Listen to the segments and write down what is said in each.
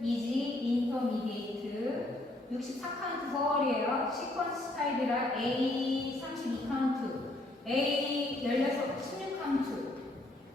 이지, 인터미디에이트 64카운트 서울이에요. 시퀀스 스타일이라 A 32카운트, A 16, 16카운트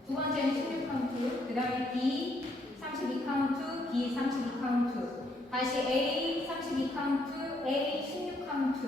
두 번째는 16카운트, 그 다음에 B 32카운트, B 32카운트 다시 A 32카운트, A 16카운트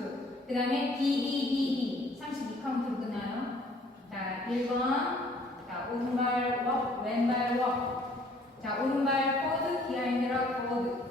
그 다음에 B, B, B, B 32카운트로 끝나요. 자, 1번 자, 오른발 웍, 왼발 웍 자, 오른발 포드, 비하인드라 포드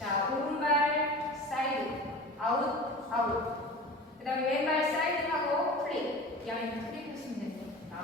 자, 오른발 사이드, 아웃, 아웃. 그 다음에 왼발 사이드 하고 플립. 비하인드 플립 하시면 됩니다.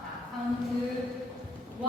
자, 카운트 1, 2,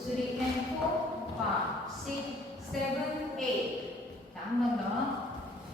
3, and 4, 5, 6, 7, 8. 자, 한 번 더.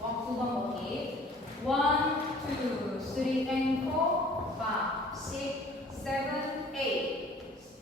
웍두번 먹기. 1, 2, 3, and 4, 5, 6, 7, 8.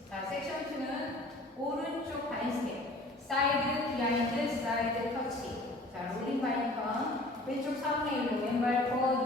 자, 섹션 2는 오른쪽 반스텝. 사이드, 비하인드, 사이드 터치. 자, 롤링 바이컨. 왼쪽 4분의 1로 왼발 포워드.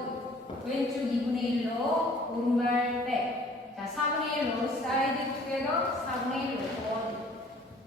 왼쪽 2분의 1로 오른발 백. 자, 4분의 1로 사이드 투게더, 4분의 1로 포워드.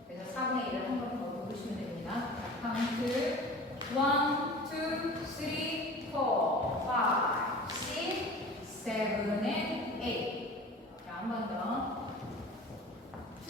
그래서 4분의 1을 한 번 더 누르시면 됩니다. 자, 카운트 1, 2, 3, 4, 5, 6, 7, and 8. 자, 한 번 더. 2,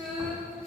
2,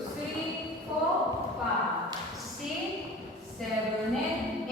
3, 4, 5, 6, 7, and 8.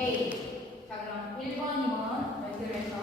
자, 그럼 1번, 2번 연결해서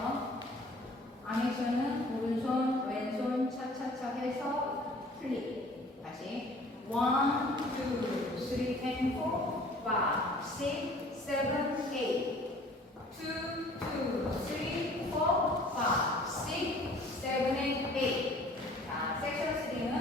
아넥션은 오른손, 왼손 차차차 플립. 다시 1, 2, 3, and 4, 5, 6, 7, 8. 2, 2, 3, 4, 5, 6, 7, and 8. 자, 섹션 3는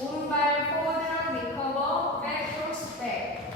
오른발 포워드랑 리커버, 백, 크로스, 백.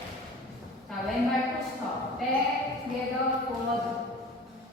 자, 왼발 포스터, 백, 투게더, 포워드.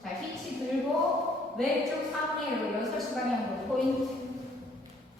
자, 히치 들고 왼쪽 3분의 1로 6시 방향으로 포인트.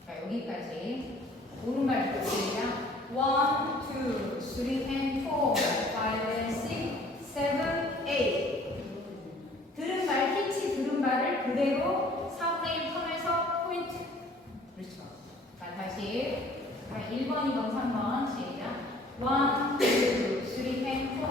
자, 여기까지. 오른발 포스입니다. 1, 2, 3, and 4, 5, and 6, 7, 8. 들은 발, 히치 들은 발을 그대로 4분의 1 턴에서 포인트. 그렇죠. 자, 다시. 자, 1번, 2번, 3번. 시작. 1, 2, 3, and 4,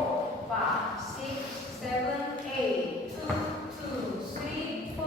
5, 6, 7, 8. 2, 2, 3, 4,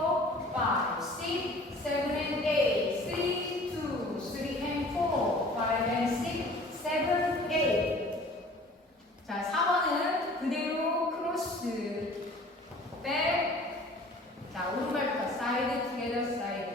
5, 6, 7, and 8. 3, 2, 3, and 4, 5, and 6, 7, 8. 자, 4번은 그대로 크로스, 백. 자, 오른발부터 사이드, 투게더, 사이드.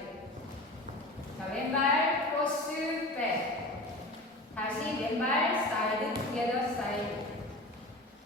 자, 왼발 크로스 백. 다시 왼발 사이드 투게더 사이드.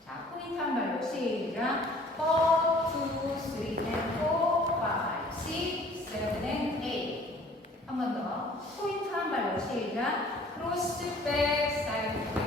자, 포인트 한 발로 시작. 4, 2, 3, and 4, 5, 6, 7, and 8. 한 번 더. 포인트 한 발로 시작. 크로스 백, 사이드,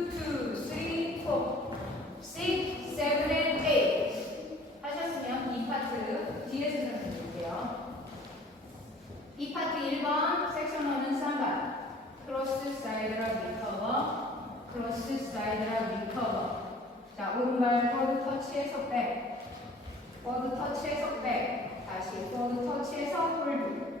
포드 터치에서 백 다시 포드 터치에서 홀드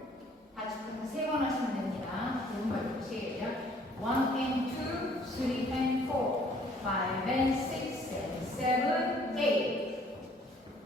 같이 세번 하시면 됩니다. 왼발 시작. 1 and 2 3 and 4 5 and 6 and 7 8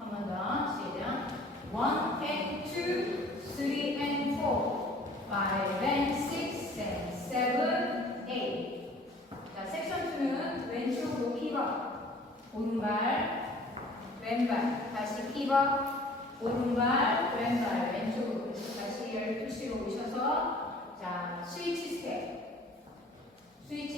한번 더 시작. 1 and 2 3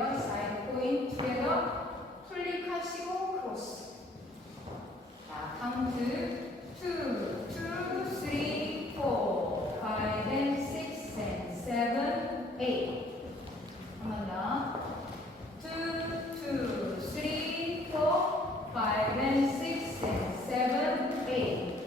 포인, 투게더, 사이드 포인, 투게더, 클릭하시고 크로스. 자, 카운트 2, 2, 3, 4, 5, and 6, and 7, 8. 한 번 더. 2, 2, 3, 4, 5, and 6, and 7, 8.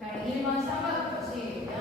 자, 1번 3번부터 시작.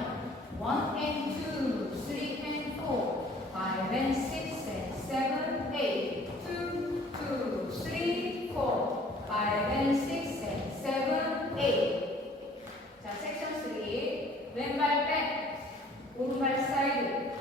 1 and 2, 3 and 4, 5 and 6 and 7, 8. 2, 2, 3, 4, 5 and 6 and 7, 8. 자, 섹션 3. 왼발 백, 오른발 사이드.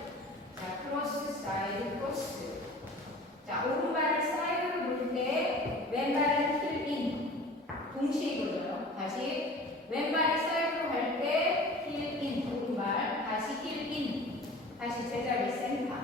자, 크로스 사이드 크로스. 자, 오른발을 사이드로 볼 때 왼발은 힐인. 동시에 이거죠. 다시 왼발을 사이드로 갈 때 힐인. 오른발 다시 힐인. 다시 제자리 센터.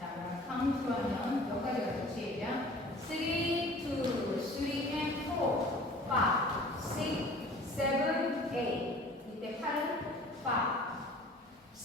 자, 그럼 카운트로 하면 몇 가지가 더 시작. 3, 2, 3 and 4, 5, 6, 7, 8. 이때 팔은 5, 6,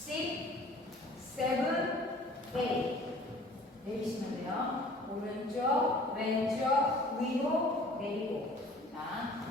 7, 8. 내리시면 돼요. 오른쪽, 왼쪽, 위로 내리고. 자,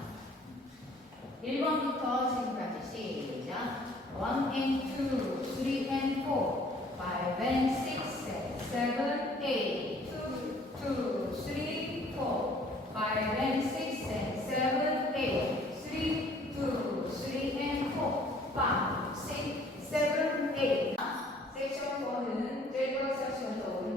1번부터 지금까지 시작. 1 and 2, 3 and 4, 5 and 6, 7, 8, 2, 2, 3,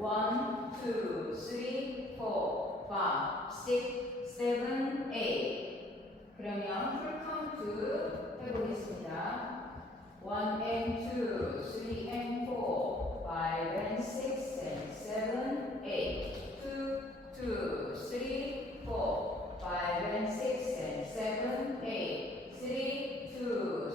1, 2, 3, 4, 5, 6, 7, 8. 그러면 풀 카운트 해보겠습니다. 1 and 2, 3 and 4, 5 and 6 and 7, 8. 2, 2, 3, 4, 5 and 6 and 7, 8. 3, 2,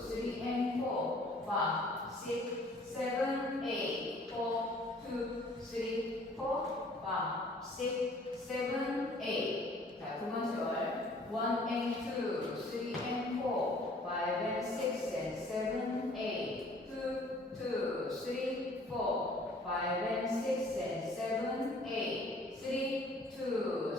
3 and 4, 5, 6, 7, 8. 4, 2, 3, 4, 5, 6, 7, 8. 자, 두 번째 월. 1 and 2, 3 and 4, 5 and 6 and 7, 8. 2, 2, 3, 4, 5 and 6 and 7, 8. 3, 2,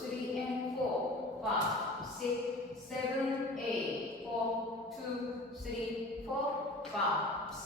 3 and 4, 5, 6, 7, 8. 4, 2, 3, 4,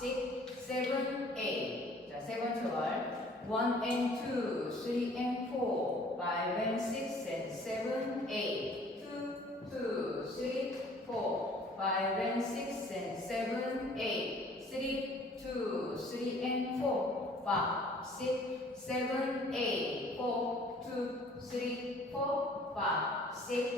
5, 6, 7, 8. 자, 세 번째 월. 1 and 2, 3 and 4, 5 and 6 and 7, 8. 2, 2, 3, 4, 5 and 6 and 7, 8. 3, 2, 3 and 4, 5, 6, 7, 8. 4, 2, 3, 4, 5, 6,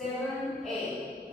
7, 8.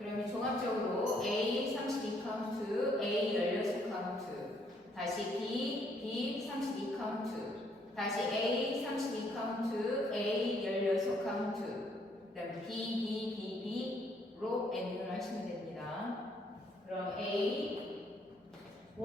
그러면 종합적으로 A 32 카운트, A 16 카운트, 다시 B, B 32 카운트, 다시 A 32 카운트, A 16 카운트, 그다음 B, B, B, B로 엔딩을 하시면 됩니다. 그럼 A 1, 2,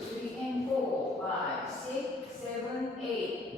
3 and 4, 5, 6, 7, 8,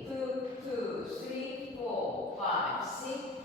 2, 2, 3, 4, 5, 6,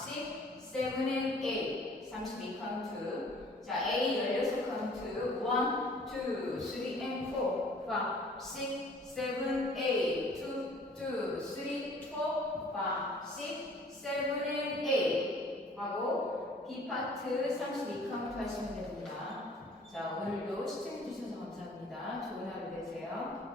6, 7 and 8. 32 카운트. 자, A 16 카운트. 1, 2, 3 and 4. 5, 6, 7, 8. 2, 2, 3, 4, 5, 6, 7 and 8. 하고 B 파트 32 카운트 하시면 됩니다. 자, 오늘도 시청해주셔서 감사합니다. 좋은 하루 되세요.